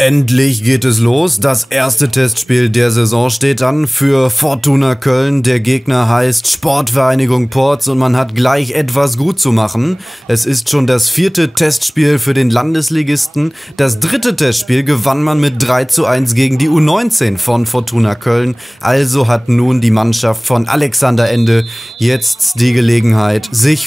Endlich geht es los. Das erste Testspiel der Saison steht an für Fortuna Köln. Der Gegner heißt Sportvereinigung Ports und man hat gleich etwas gut zu machen. Es ist schon das vierte Testspiel für den Landesligisten. Das dritte Testspiel gewann man mit 3 zu 1 gegen die U19 von Fortuna Köln. Also hat nun die Mannschaft von Alexander Ende jetzt die Gelegenheit, sich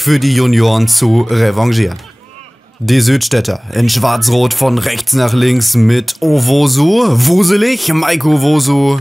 für die Junioren zu revanchieren. Die Südstädter in Schwarz-Rot von rechts nach links mit Owosu, Wuselig, Maiko Wosu.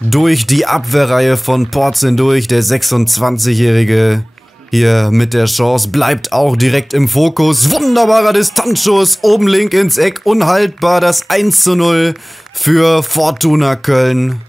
Durch die Abwehrreihe von Ports hindurch, der 26-Jährige hier mit der Chance bleibt auch direkt im Fokus. Wunderbarer Distanzschuss, oben link ins Eck, unhaltbar das 1 zu 0 für Fortuna Köln.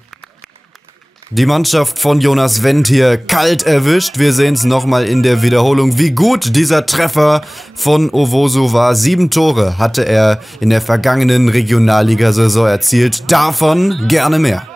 Die Mannschaft von Jonas Wendt hier kalt erwischt. Wir sehen es nochmal in der Wiederholung, wie gut dieser Treffer von Owosu war. Sieben Tore hatte er in der vergangenen Regionalligasaison erzielt. Davon gerne mehr.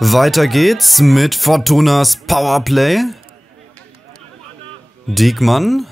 Weiter geht's mit Fortunas Powerplay. Diekmann.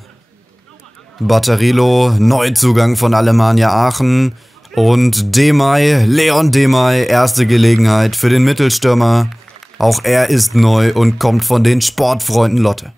Batterilo, Neuzugang von Alemannia Aachen. Und Demay, Leon Demay, erste Gelegenheit für den Mittelstürmer. Auch er ist neu und kommt von den Sportfreunden Lotte.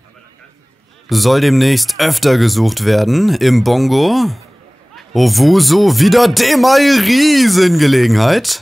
Soll demnächst öfter gesucht werden im Bongo. Owusu, wieder Demay, Riesengelegenheit.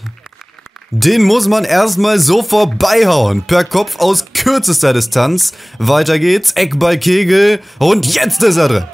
Den muss man erstmal so vorbeihauen. Per Kopf aus kürzester Distanz. Weiter geht's. Eckball Kegel. Und jetzt ist er drin.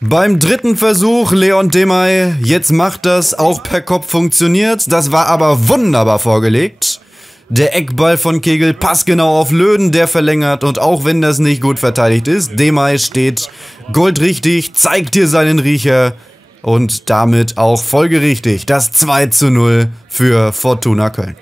Beim dritten Versuch, Leon Demay, jetzt macht das auch per Kopf funktioniert. Das war aber wunderbar vorgelegt. Der Eckball von Kegel passt genau auf Löden, der verlängert und auch wenn das nicht gut verteidigt ist, Demay steht goldrichtig, zeigt dir seinen Riecher und damit auch folgerichtig das 2 zu 0 für Fortuna Köln.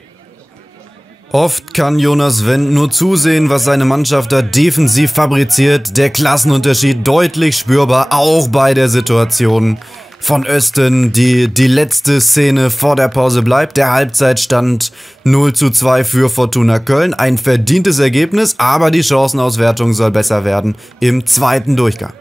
Oft kann Jonas Wendt nur zusehen, was seine Mannschaft da defensiv fabriziert. Der Klassenunterschied deutlich spürbar, auch bei der Situation von Östen, die die letzte Szene vor der Pause bleibt. Der Halbzeitstand 0 zu 2 für Fortuna Köln. Ein verdientes Ergebnis, aber die Chancenauswertung soll besser werden im zweiten Durchgang.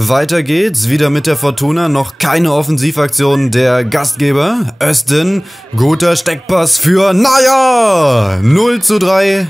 Weiter geht's, wieder mit der Fortuna, noch keine Offensivaktion der Gastgeber. Östen, guter Steckpass für Naya! 0 zu 3.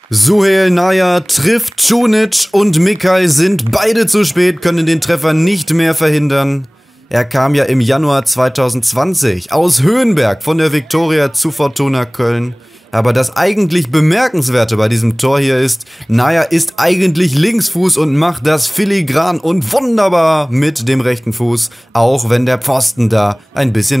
Suhel Naya trifft Čunic und Mikay sind beide zu spät, können den Treffer nicht mehr verhindern. Er kam ja im Januar 2020 aus Höhenberg von der Viktoria zu Fortuna Köln. Aber das eigentlich Bemerkenswerte bei diesem Tor hier ist, Naya ist eigentlich Linksfuß und macht das filigran und wunderbar mit dem rechten Fuß, auch wenn der Pfosten da ein bisschen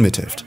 mithilft.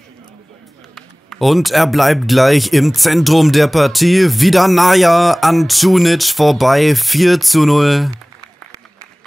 Und er bleibt gleich im Zentrum der Partie. Wieder Naya an Čunic vorbei, 4 zu 0.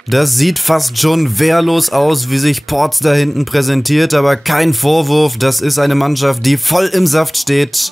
Das sieht fast schon wehrlos aus, wie sich Ports da hinten präsentiert, aber kein Vorwurf, das ist eine Mannschaft, die voll im Saft steht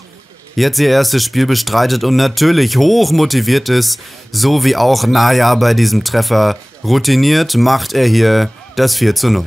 jetzt ihr erstes Spiel bestreitet und natürlich hoch motiviert ist, so wie auch Naya bei diesem Treffer. Routiniert macht er hier das 4 zu 0.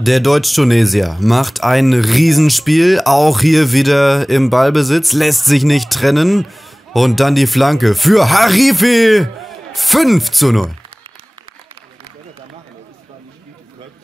Der Deutsch-Tunesier macht ein Riesenspiel, auch hier wieder im Ballbesitz, lässt sich nicht trennen. Und dann die Flanke für Harifi 5 zu 0.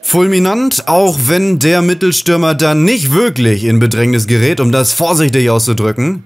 Fulminant, auch wenn der Mittelstürmer dann nicht wirklich in Bedrängnis gerät, um das vorsichtig auszudrücken.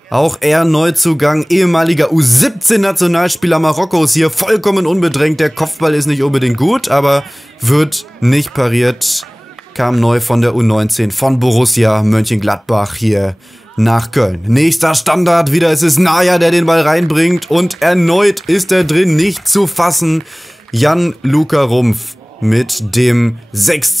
Auch er Neuzugang, ehemaliger U17-Nationalspieler Marokkos hier vollkommen unbedrängt. Der Kopfball ist nicht unbedingt gut, aber wird nicht pariert. Kam neu von der U19 von Borussia Mönchengladbach hier nach Köln. Nächster Standard, wieder ist es Naya, der den Ball reinbringt und erneut ist er drin, nicht zu fassen. Jan Luca Rumpf mit dem 6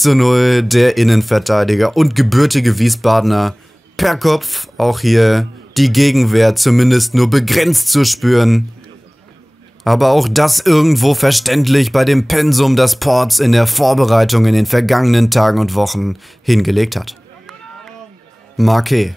zu 0 der Innenverteidiger und gebürtige Wiesbadener per Kopf. Auch hier die Gegenwehr zumindest nur begrenzt zu spüren. Aber auch das irgendwo verständlich bei dem Pensum, das Ports in der Vorbereitung in den vergangenen Tagen und Wochen hingelegt hat. Marquet.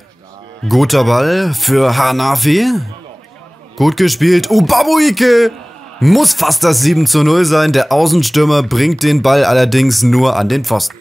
Guter Ball für Hanafi. Gut gespielt. Ubabuike muss fast das 7 zu 0 sein. Der Außenstürmer bringt den Ball allerdings nur an den Pfosten.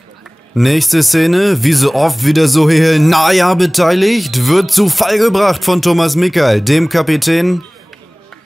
Nächste Szene, wie so oft wieder Sohel Naya beteiligt, wird zu Fall gebracht von Thomas Michael, dem Kapitän.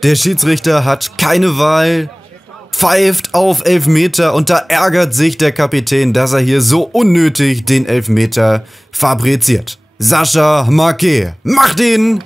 Der Schiedsrichter hat keine Wahl. pfeift auf Elfmeter und da ärgert sich der Kapitän, dass er hier so unnötig den Elfmeter fabriziert. Sascha Marquet macht ihn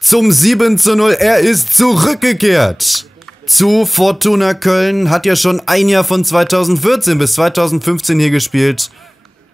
zum 7 zu 0. Er ist zurückgekehrt zu Fortuna Köln, hat ja schon ein Jahr von 2014 bis 2015 hier gespielt.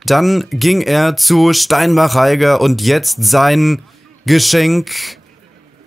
Dann ging er zu Steinbach-Heiger und jetzt sein Geschenk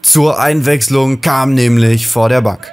zur Einwechslung kam nämlich vor der Bank.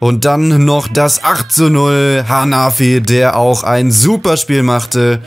Und dann noch das 8 zu 0 Hanafi, der auch ein super Spiel machte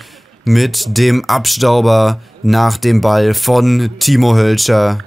mit dem Abstauber nach dem Ball von Timo Hölscher.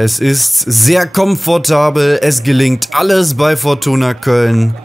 Es ist sehr komfortabel, es gelingt alles bei Fortuna Köln,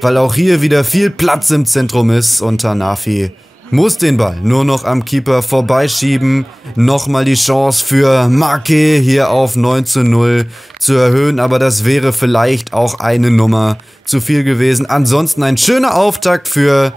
weil auch hier wieder viel Platz im Zentrum ist und Hanafi muss den Ball nur noch am Keeper vorbeischieben. Nochmal die Chance für Marke hier auf 9 zu 0 zu erhöhen, aber das wäre vielleicht auch eine Nummer zu viel gewesen. Ansonsten ein schöner Auftakt für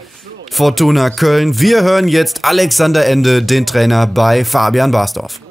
Fortuna Köln. Wir hören jetzt Alexander Ende, den Trainer bei Fabian Barsdorf.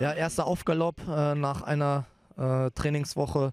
Ja, erster Aufgalopp äh, nach einer äh, Trainingswoche.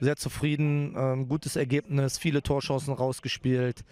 Sehr zufrieden, ähm, gutes Ergebnis, viele Torchancen rausgespielt.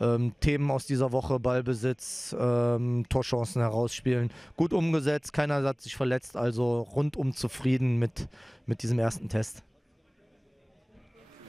Ähm, Themen aus dieser Woche, Ballbesitz, ähm, Torchancen herausspielen. Gut umgesetzt, keiner hat sich verletzt, also rundum zufrieden mit, mit diesem ersten Test.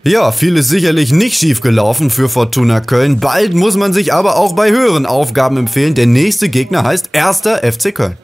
Ja, viel ist sicherlich nicht schief gelaufen für Fortuna Köln. Bald muss man sich aber auch bei höheren Aufgaben empfehlen. Der nächste Gegner heißt 1. FC Köln.